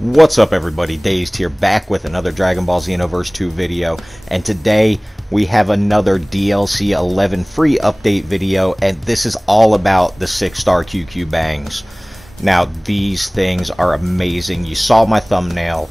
What's up everybody, Dazed here, back with another Dragon Ball Xenoverse 2 video, and today we have another DLC 11 free update video, and this is all about the 6-star QQ Bangs. Now, these things are amazing. You saw my thumbnail,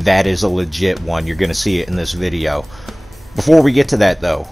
that is a legit one, you're going to see it in this video. Before we get to that though,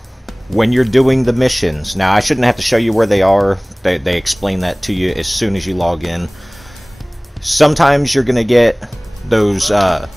when you're doing the missions, now I shouldn't have to show you where they are, they, they explain that to you as soon as you log in, sometimes you're going to get those uh,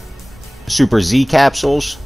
Super Z capsules,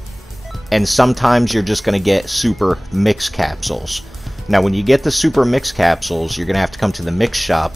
and sometimes you're just going to get Super Mix capsules. Now, when you get the Super Mix capsules, you're going to have to come to the mix shop,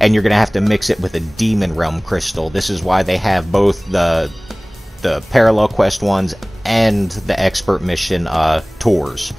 and you're going to have to mix it with a Demon Realm crystal. This is why they have both the the Parallel Quest ones and the Expert Mission uh, tours.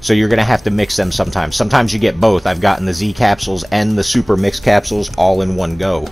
So you're going to have to mix them sometimes. Sometimes you get both. I've gotten the Z capsules and the Super Mix capsules all in one go.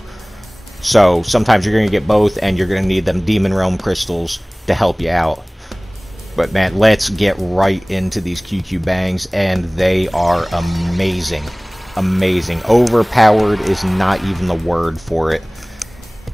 So sometimes you're going to get both, and you're going to need them Demon Realm crystals to help you out. But man, let's get right into these QQ bangs, and they are amazing. Amazing. Overpowered is not even the word for it.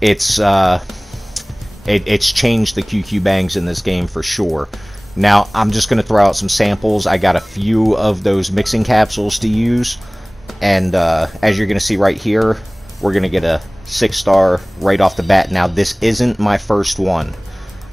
It's, uh, it, it's changed the QQ bangs in this game for sure. Now, I'm just going to throw out some samples. I got a few of those mixing capsules to use. And uh, as you're going to see right here, we're going to get a six star right off the bat. Now, this isn't my first one.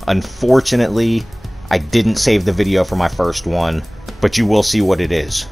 Unfortunately, I didn't save the video for my first one, but you will see what it is.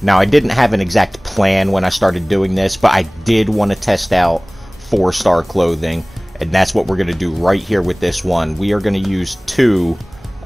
Now, I didn't have an exact plan when I started doing this, but I did want to test out four star clothing, and that's what we're going to do right here with this one. We are going to use two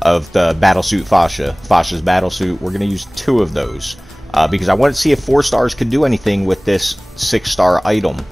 of the Battlesuit Fasha, Fasha's Battlesuit. We're going to use two of those uh, because I wanted to see if four stars could do anything with this six star item.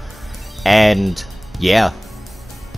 And yeah,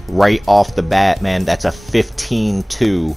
right off the bat, man, that's a 15-2.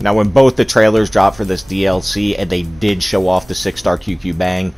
Now, when both the trailers dropped for this DLC and they did show off the 6-star QQ Bang,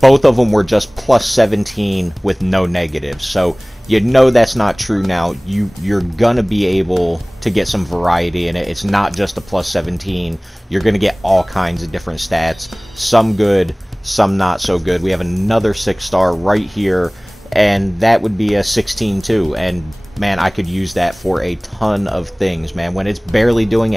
both of them were just plus 17 with no negatives. So you know that's not true now. You you're gonna be able to get some variety in it. It's not just a plus 17. You're gonna get all kinds of different stats. Some good, some not so good. We have another six star right here and that would be a 16 too and man i could use that for a ton of things man. When it's barely doing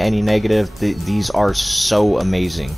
any negative th these are so amazing.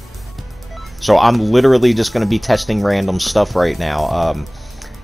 So i'm literally just going to be testing random stuff right now. Um,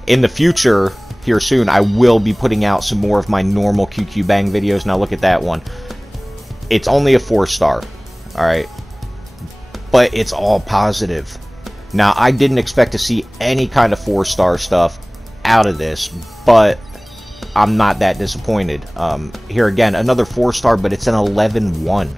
in the future here soon i will be putting out some more of my normal qq bang videos. Now look at that one. It's only a four star all right? But it's all positive. Now i didn't expect to see any kind of four star stuff out of this, but I'm not that disappointed. Um, here again, another 4-star, but it's an 11-1.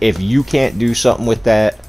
If you can't do something with that,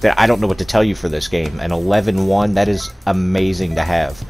then I don't know what to tell you for this game. An 11-1, that is amazing to have.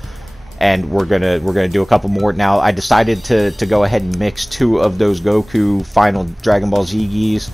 And we're gonna we're gonna do a couple more now. I decided to to go ahead and mix two of those Goku final Dragon Ball Z Gis.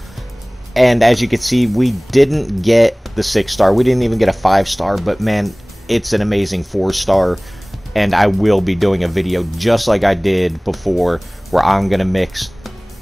And as you can see, we didn't get the six star. We didn't even get a five star, but man, it's an amazing four star and I will be doing a video just like I did before where I'm going to mix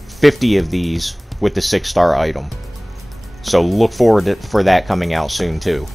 50 of these with the 6 star item. So look forward to, for that coming out soon too.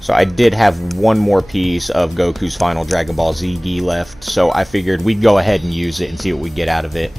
So I did have one more piece of Goku's final Dragon Ball Z Gi left, so I figured we'd go ahead and use it and see what we get out of it.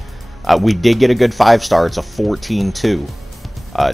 Uh, we did get a good 5 star, it's a 14-2. Uh,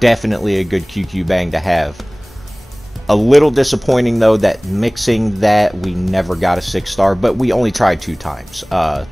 definitely a good QQ bang to have. A little disappointing though that mixing that we never got a six star, but we only tried two times. Uh,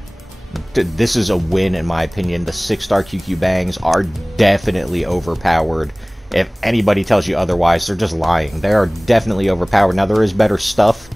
this is a win in my opinion. The six star QQ bangs are definitely overpowered. If anybody tells you otherwise, they're just lying. They are definitely overpowered. Now there is better stuff,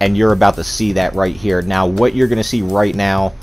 and you're about to see that right here. Now what you're going to see right now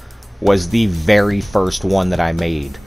was the very first one that I made.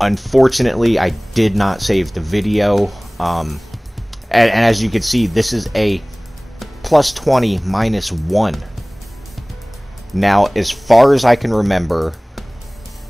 Unfortunately, I did not save the video. Um, and, and as you can see, this is a plus 20 minus 1. Now, as far as I can remember,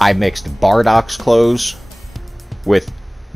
I mixed Bardock's clothes with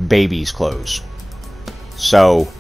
Baby's clothes. So,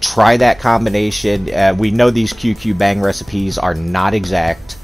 try that combination. Uh, we know these QQ Bang recipes are not exact,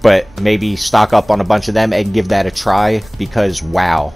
but maybe stock up on a bunch of them and give that a try because, wow,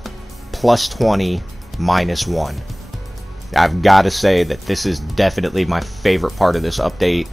plus 20, minus 1. I've got to say that this is definitely my favorite part of this update.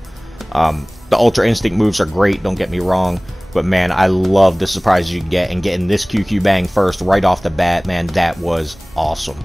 Um, the Ultra Instinct moves are great, don't get me wrong, But man, I love the surprises you get, and getting this QQ Bang first right off the bat, man, that was awesome.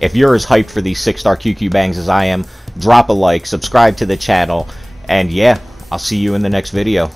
If you're as hyped for these 6-star QQ Bangs as I am, drop a like, subscribe to the channel, and yeah, I'll see you in the next video.